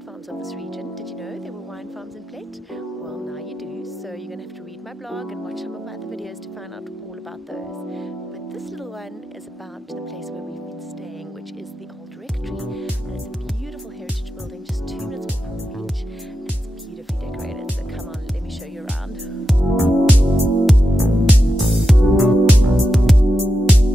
farms of this region. Did you know there were wine farms in Plett? Well, now you do. So you're going to have to read my blog and watch some of my other videos to find out all about those. But this little one is about the place where we've been staying, which is the Old Rectory.